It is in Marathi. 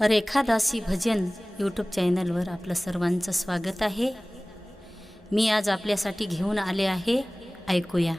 रेखादासी भजन यूट्यूब चॅनलवर आपलं सर्वांचं स्वागत आहे. मी आज आपल्यासाठी घेऊन आले आहे. ऐकूया.